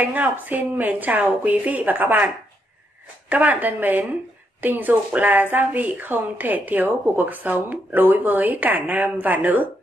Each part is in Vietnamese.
Khánh Ngọc xin mến chào quý vị và các bạn. Các bạn thân mến, tình dục là gia vị không thể thiếu của cuộc sống đối với cả nam và nữ.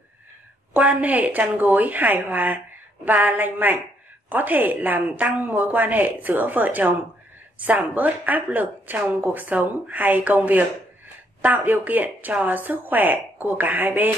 Quan hệ chăn gối hài hòa và lành mạnh có thể làm tăng mối quan hệ giữa vợ chồng, giảm bớt áp lực trong cuộc sống hay công việc, tạo điều kiện cho sức khỏe của cả hai bên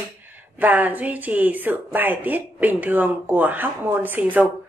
và duy trì sự bài tiết bình thường của hormone sinh dục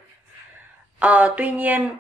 Ờ, tuy nhiên,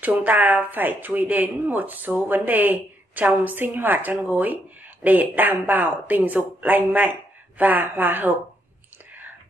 chúng ta phải chú ý đến một số vấn đề trong sinh hoạt chăn gối để đảm bảo tình dục lành mạnh và hòa hợp.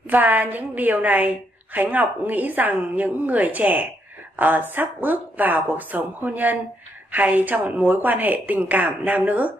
Và những điều này, Khánh Ngọc nghĩ rằng những người trẻ uh, sắp bước vào cuộc sống hôn nhân hay trong một mối quan hệ tình cảm nam nữ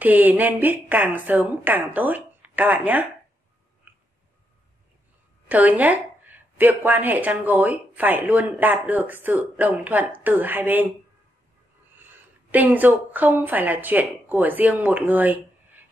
thì nên biết càng sớm càng tốt các bạn nhé. Thứ nhất, Việc quan hệ chăn gối phải luôn đạt được sự đồng thuận từ hai bên. Tình dục không phải là chuyện của riêng một người.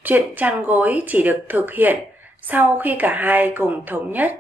Chuyện chăn gối chỉ được thực hiện sau khi cả hai cùng thống nhất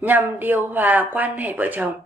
nhằm điều hòa quan hệ vợ chồng.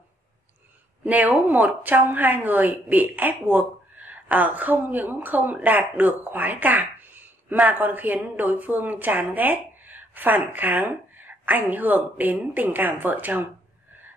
Nếu một trong hai người bị ép buộc, à, không những không đạt được khoái cảm mà còn khiến đối phương chán ghét, phản kháng ảnh hưởng đến tình cảm vợ chồng,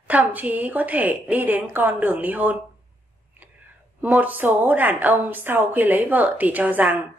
thậm chí có thể đi đến con đường ly hôn. Một số đàn ông sau khi lấy vợ thì cho rằng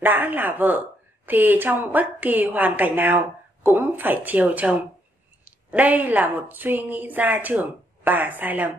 đã là vợ thì trong bất kỳ hoàn cảnh nào cũng phải chiều chồng. Đây là một suy nghĩ gia trưởng và sai lầm.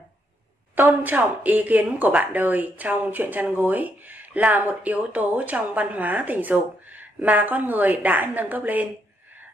Tôn trọng ý kiến của bạn đời trong chuyện chăn gối là một yếu tố trong văn hóa tình dục mà con người đã nâng cấp lên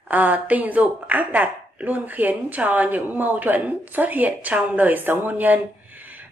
à, tình dục áp đặt luôn khiến cho những mâu thuẫn xuất hiện trong đời sống hôn nhân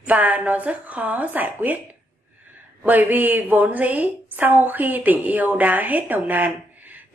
và nó rất khó giải quyết. Bởi vì vốn dĩ sau khi tình yêu đã hết đồng nàn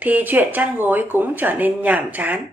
thì chuyện chăn gối cũng trở nên nhàm chán.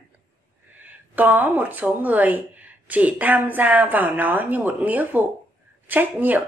Có một số người chỉ tham gia vào nó như một nghĩa vụ trách nhiệm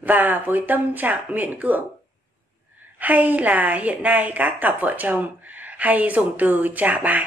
và với tâm trạng miễn cưỡng. Hay là hiện nay các cặp vợ chồng hay dùng từ trả bài.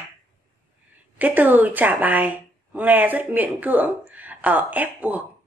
Cái từ trả bài nghe rất miễn cưỡng, ở ép buộc.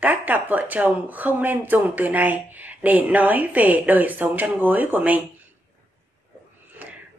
Các cặp vợ chồng không nên dùng từ này để nói về đời sống chăn gối của mình.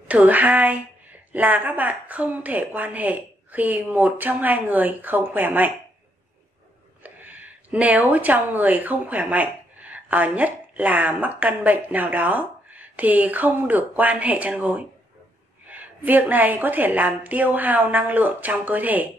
Thứ hai là các bạn không thể quan hệ khi một trong hai người không khỏe mạnh. Nếu trong người không khỏe mạnh, ở nhất là mắc căn bệnh nào đó thì không được quan hệ chăn gối. Việc này có thể làm tiêu hao năng lượng trong cơ thể,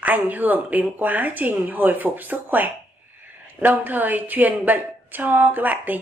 ảnh hưởng đến quá trình hồi phục sức khỏe, đồng thời truyền bệnh cho cái bạn tình.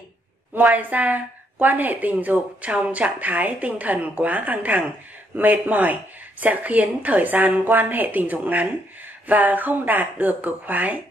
Ngoài ra, quan hệ tình dục trong trạng thái tinh thần quá căng thẳng, mệt mỏi sẽ khiến thời gian quan hệ tình dục ngắn và không đạt được cực khoái.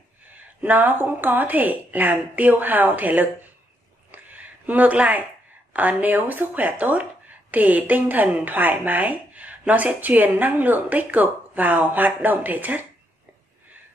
Nó cũng có thể làm tiêu hao thể lực. Ngược lại, ờ, nếu sức khỏe tốt thì tinh thần thoải mái, nó sẽ truyền năng lượng tích cực vào hoạt động thể chất.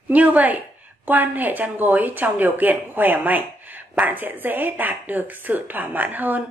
Như vậy, quan hệ chăn gối trong điều kiện khỏe mạnh, bạn sẽ dễ đạt được sự thỏa mãn hơn,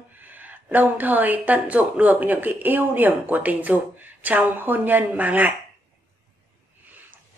đồng thời tận dụng được những cái ưu điểm của tình dục trong hôn nhân mang lại.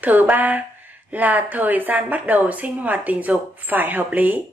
Thứ ba là thời gian bắt đầu sinh hoạt tình dục phải hợp lý.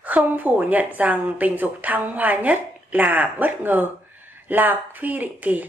Không phủ nhận rằng tình dục thăng hoa nhất là bất ngờ, là phi định kỳ.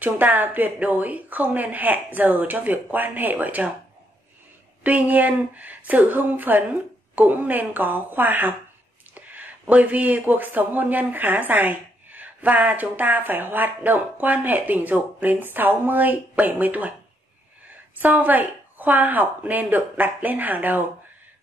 Chúng ta tuyệt đối không nên hẹn giờ cho việc quan hệ vợ chồng. Tuy nhiên, sự hưng phấn cũng nên có khoa học. Bởi vì cuộc sống hôn nhân khá dài và chúng ta phải hoạt động quan hệ tình dục đến 60, 70 tuổi. Do vậy, khoa học nên được đặt lên hàng đầu.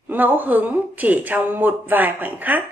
Ngẫu hứng chỉ trong một vài khoảnh khắc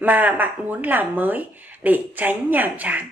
mà bạn muốn làm mới để tránh nhàm chán.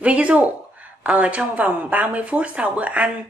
Ví dụ, ở trong vòng 30 phút sau bữa ăn,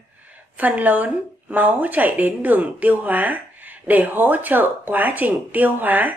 phần lớn máu chảy đến đường tiêu hóa để hỗ trợ quá trình tiêu hóa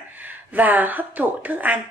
và hấp thụ thức ăn.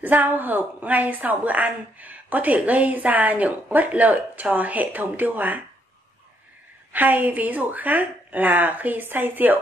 Giao hợp ngay sau bữa ăn có thể gây ra những bất lợi cho hệ thống tiêu hóa. Hay ví dụ khác là khi say rượu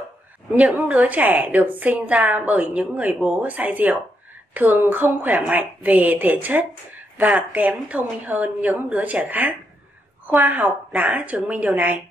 những đứa trẻ được sinh ra bởi những người bố say rượu thường không khỏe mạnh về thể chất và kém thông minh hơn những đứa trẻ khác. Khoa học đã chứng minh điều này.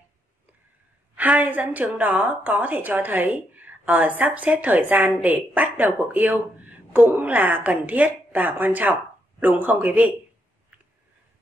Hai dẫn chứng đó có thể cho thấy ở sắp xếp thời gian để bắt đầu cuộc yêu cũng là cần thiết và quan trọng, đúng không quý vị?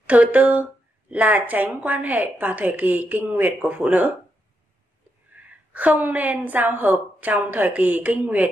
Thứ tư là tránh quan hệ vào thời kỳ kinh nguyệt của phụ nữ. Không nên giao hợp trong thời kỳ kinh nguyệt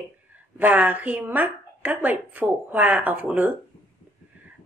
và khi mắc các bệnh phụ khoa ở phụ nữ.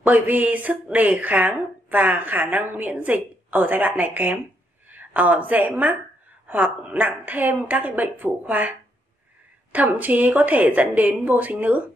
Bởi vì sức đề kháng và khả năng miễn dịch ở giai đoạn này kém, ở dễ mắc hoặc nặng thêm các cái bệnh phụ khoa, thậm chí có thể dẫn đến vô sinh nữ.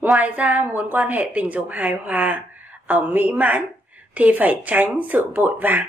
Ngoài ra muốn quan hệ tình dục hài hòa ở mỹ mãn thì phải tránh sự vội vàng.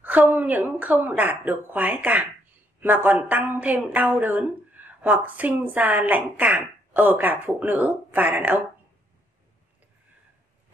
Không những không đạt được khoái cảm mà còn tăng thêm đau đớn hoặc sinh ra lãnh cảm ở cả phụ nữ và đàn ông.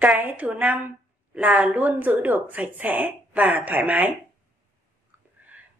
Cái thứ năm là luôn giữ được sạch sẽ và thoải mái.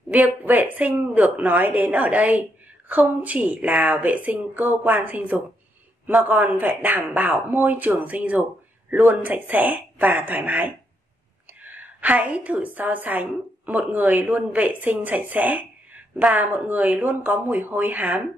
Việc vệ sinh được nói đến ở đây không chỉ là vệ sinh cơ quan sinh dục, mà còn phải đảm bảo môi trường sinh dục luôn sạch sẽ và thoải mái. Hãy thử so sánh một người luôn vệ sinh sạch sẽ và mọi người luôn có mùi hôi hám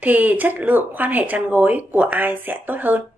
thì chất lượng quan hệ chăn gối của ai sẽ tốt hơn.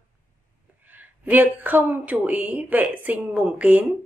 Việc không chú ý vệ sinh vùng kín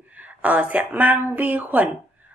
ờ, sẽ mang vi khuẩn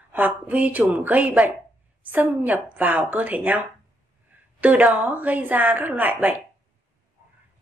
hoặc vi trùng gây bệnh xâm nhập vào cơ thể nhau. Từ đó gây ra các loại bệnh.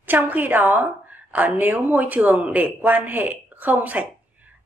Trong khi đó, ờ, nếu môi trường để quan hệ không sạch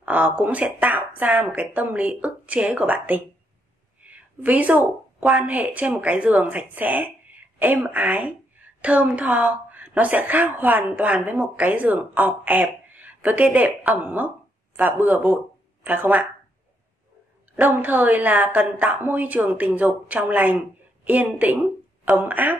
ờ, cũng sẽ tạo ra một cái tâm lý ức chế của bạn tình. Ví dụ, quan hệ trên một cái giường sạch sẽ, êm ái, thơm tho, nó sẽ khác hoàn toàn với một cái giường ọp ẹp, với cái đệm ẩm mốc và bừa bộn, phải không ạ? Đồng thời là cần tạo môi trường tình dục trong lành, yên tĩnh, ấm áp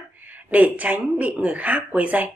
để tránh bị người khác quấy rầy.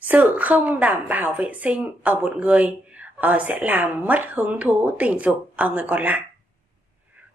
Sự không đảm bảo vệ sinh ở một người ờ, sẽ làm mất hứng thú tình dục ở người còn lại.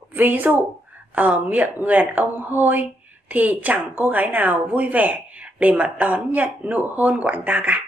Ví dụ, ở miệng người đàn ông hôi thì chẳng cô gái nào vui vẻ để mà đón nhận nụ hôn của anh ta cả.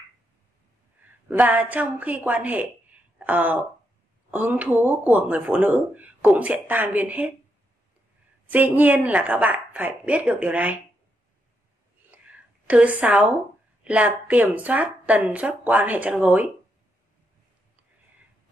Và trong khi quan hệ uh, hứng thú của người phụ nữ cũng sẽ tan biến hết. Dĩ nhiên là các bạn phải biết được điều này. Thứ sáu là kiểm soát tần suất quan hệ chăn gối.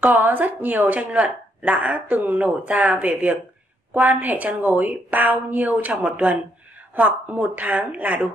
Có rất nhiều tranh luận đã từng nổ ra về việc quan hệ chăn gối bao nhiêu trong một tuần hoặc một tháng là đủ.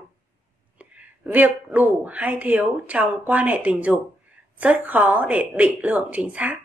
Việc đủ hay thiếu trong quan hệ tình dục rất khó để định lượng chính xác.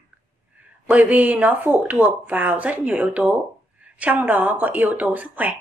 Bởi vì nó phụ thuộc vào rất nhiều yếu tố, trong đó có yếu tố sức khỏe.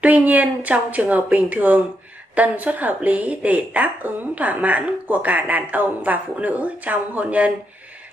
Tuy nhiên, trong trường hợp bình thường, tần suất hợp lý để đáp ứng thỏa mãn của cả đàn ông và phụ nữ trong hôn nhân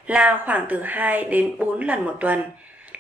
là khoảng từ 2 đến 4 lần một tuần,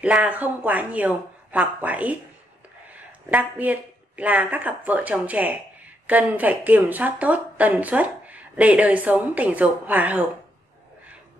là không quá nhiều hoặc quá ít. Đặc biệt là các cặp vợ chồng trẻ cần phải kiểm soát tốt tần suất để đời sống tình dục hòa hợp.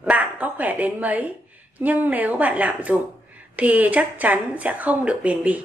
Bạn có khỏe đến mấy, nhưng nếu bạn lạm dụng thì chắc chắn sẽ không được bền bỉ.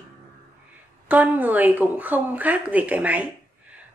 Con người cũng không khác gì cái máy.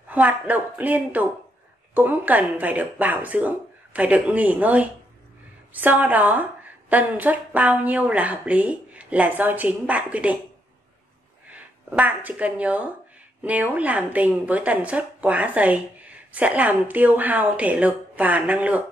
Hoạt động liên tục cũng cần phải được bảo dưỡng, phải được nghỉ ngơi. Do đó, tần suất bao nhiêu là hợp lý là do chính bạn quyết định. Bạn chỉ cần nhớ, nếu làm tình với tần suất quá dày, sẽ làm tiêu hao thể lực và năng lượng.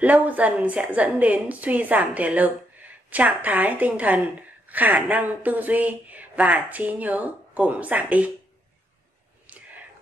Lâu dần sẽ dẫn đến suy giảm thể lực, trạng thái tinh thần, khả năng tư duy và trí nhớ cũng giảm đi.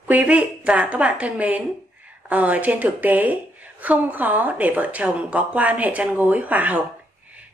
Quý vị và các bạn thân mến, ở trên thực tế không khó để vợ chồng có quan hệ chăn gối hòa hợp.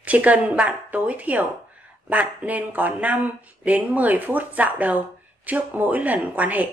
Chỉ cần bạn tối thiểu bạn nên có 5 đến 10 phút dạo đầu trước mỗi lần quan hệ.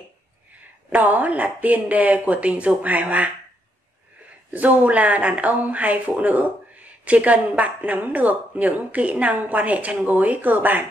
Đó là tiền đề của tình dục hài hòa. Dù là đàn ông hay phụ nữ, chỉ cần bạn nắm được những kỹ năng quan hệ chăn gối cơ bản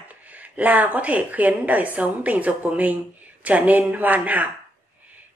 là có thể khiến đời sống tình dục của mình trở nên hoàn hảo.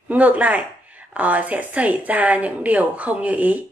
Ngược lại, ờ, sẽ xảy ra những điều không như ý.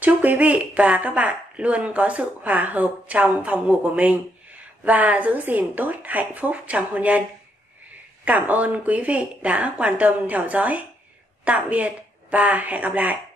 Chúc quý vị và các bạn luôn có sự hòa hợp trong phòng ngủ của mình và giữ gìn tốt hạnh phúc trong hôn nhân. Cảm ơn quý vị đã quan tâm theo dõi. Tạm biệt và hẹn gặp lại.